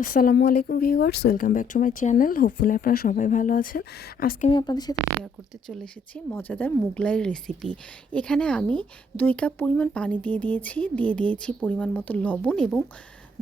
আসসালামু আলাইকুম viewers, welcome back to my channel. Hopefully আপনারা সবাই ভালো আছেন। আজকে আমি আপনাদের সাথে শেয়ার করতে চলে এসেছি মজাদার মুগলাই রেসিপি এখানে আমি দুই কাপ পরিমাণ পানি দিয়ে দিয়েছি দিয়ে দিয়েছি পরিমাণ মতো লবণ এবং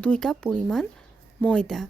দুই কাপ পরিমাণ ময়দা।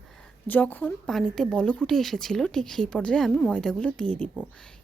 যখন পানিতে বলক উঠে এসেছিল, ঠিক সেই পর্যায়ে আমি ময়দাগুলো দিয়ে দিব।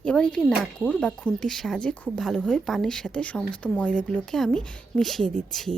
এবার একটি নাকুর বা খুন্তির সাহায্যে খুব ভালোভাবে পানির সাথে সমস্ত ময়দাগুলোকে আমি মিশিয়ে দিচ্ছি।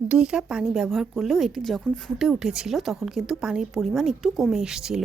দুই কাপ পানি ব্যবহার করলেও এটি যখন ফুটে উঠেছিল, তখন কিন্তু পানির পরিমাণ একটু কমে এসেছিল।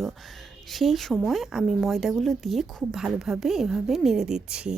সেই সময় আমি ময়দাগুলো দিয়ে খুব ভালোভাবে এভাবে নেড়ে দিচ্ছি,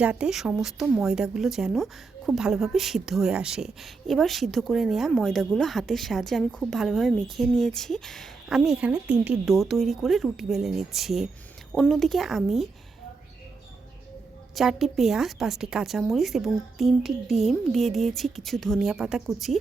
যাতে সমস্ত ময়দাগুলো যেন খুব ভালোভাবে সিদ্ধ হয়ে আসে। এবার সিদ্ধ করে নেওয়া ময়দাগুলো হাতের সাহায্যে আমি খুব ভালোভাবে মেখে নিয়েছি। আমি এখানে তিনটি ডো তৈরি করে রুটি বেলে নিচ্ছি। অন্যদিকে আমি চারটি পেঁয়াজ, পাঁচটি কাঁচামরিচ এবং তিনটি ডিম দিয়ে দিয়েছি কিছু ধনিয়া পাতা কুচি।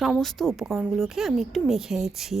সমস্ত উপকরণগুলোকে আমি একটু মেখে নিয়েছি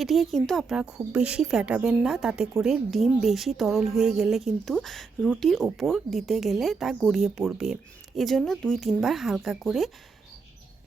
এটিকে কিন্তু আপনারা খুব বেশি ফ্যাটাবেন না, তাতে করে ডিম বেশি তরল হয়ে গেলে কিন্তু রুটির ওপর দিতে গেলে তা গড়িয়ে পড়বে। এজন্য দুই, তিনবার হালকা করে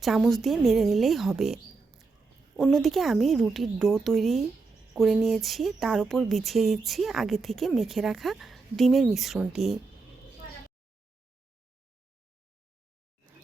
চামচ দিয়ে নেড়ে নিলেই হবে। অন্যদিকে আমি রুটির ডো তৈরি করে নিয়েছি, তার উপর বিছিয়ে দিচ্ছি আগে থেকে মেখে রাখা ডিমের মিশ্রণটি।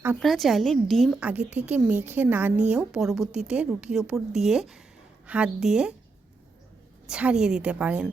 আপনারা চাইলে ডিম আগে থেকে মেখে না নিয়েও পরবর্তীতে রুটির ওপর দিয়ে হাত দিয়ে ছাড়িয়ে দিতে পারেন।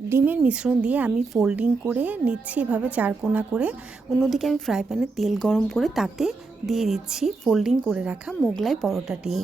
ডিমের মিশ্রণ দিয়ে আমি ফোল্ডিং করে নিচ্ছি, এভাবে চারকোনা করে। অন্যদিকে আমি ফ্রাই প্যানে তেল গরম করে তাতে দিয়ে দিচ্ছি ফোল্ডিং করে রাখা মোগলাই পরোটাটি।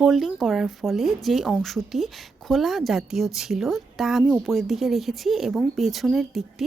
ফোল্ডিং করার ফলে যেই অংশটি খোলা জাতীয় ছিল, তা আমি উপরের দিকে রেখেছি এবং পেছনের দিকটি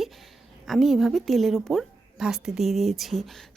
আমি এভাবে তেলের ওপর ভাজতে দিয়ে দিয়েছি।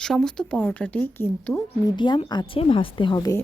সমস্ত পরোটাটি কিন্তু মিডিয়াম আছে ভাজতে হবে।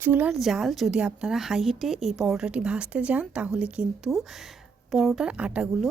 চুলার জাল যদি আপনারা হাই হিটে এই পরোটাটি ভাজতে যান, তাহলে কিন্তু পরোটার আটাগুলো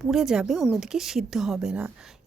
পুড়ে যাবে, অন্যদিকে সিদ্ধ হবে না।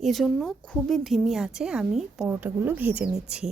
এজন্য খুবই ধিমি আছে, আমি পরোটাগুলো ভেজে নিচ্ছি।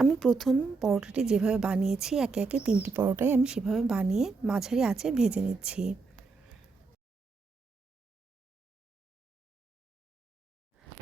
আমি প্রথম পরোটাটি যেভাবে বানিয়েছি, একে একে তিনটি পরোটাই আমি সেভাবে বানিয়ে মাঝারি আছে ভেজে নিচ্ছি।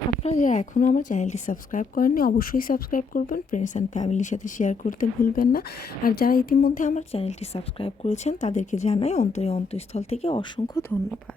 আপনারা যারা এখনও আমার চ্যানেলটি সাবস্ক্রাইব করেননি, অবশ্যই সাবস্ক্রাইব করবেন ফ্রেন্ডস অ্যান্ড ফ্যামিলির সাথে শেয়ার করতে ভুলবেন না। আর যারা ইতিমধ্যে আমার চ্যানেলটি সাবস্ক্রাইব করেছেন, তাদেরকে জানাই অন্তরে অন্তঃস্থল থেকে অসংখ্য ধন্যবাদ।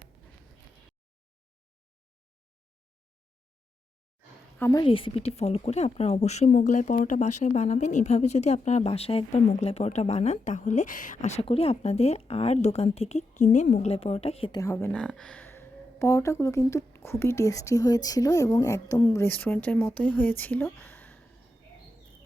আমার রেসিপিটি ফলো করে আপনারা অবশ্যই মোগলাই পরোটা বাসায় বানাবেন। এভাবে যদি আপনারা বাসায় একবার মোগলাই পরোটা বানান, তাহলে আশা করি আপনাদের আর দোকান থেকে কিনে মোগলাই পরোটা খেতে হবে না। পরোটাগুলো কিন্তু খুবই টেস্টি হয়েছিল এবং একদম রেস্টুরেন্টের মতোই হয়েছিল।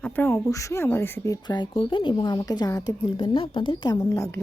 আপনারা অবশ্যই আমার রেসিপি ট্রাই করবেন এবং আমাকে জানাতে ভুলবেন না আপনাদের কেমন লাগল।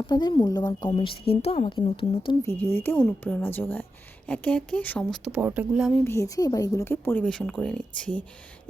আপনাদের মূল্যবান কমেন্টস কিন্তু আমাকে নতুন নতুন ভিডিও দিতে অনুপ্রেরণা যোগায়। একে একে সমস্ত পরোটাগুলো আমি ভেজে এবার এগুলোকে পরিবেশন করে নিচ্ছি।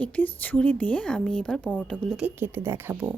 একটি ছুরি দিয়ে আমি এবার পরোটাগুলোকে কেটে দেখাবো।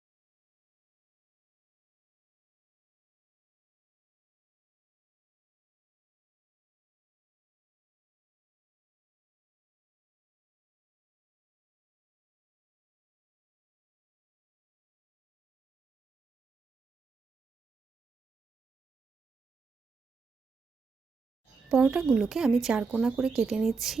পরোটাগুলোকে আমি চার কোনা করে কেটে নিচ্ছি।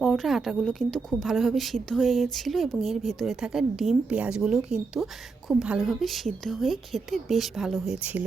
পরোটার আটাগুলো কিন্তু খুব ভালোভাবে সিদ্ধ হয়ে গেছিল এবং এর ভেতরে থাকা ডিম পেঁয়াজগুলো কিন্তু খুব ভালোভাবে সিদ্ধ হয়ে খেতে বেশ ভালো হয়েছিল।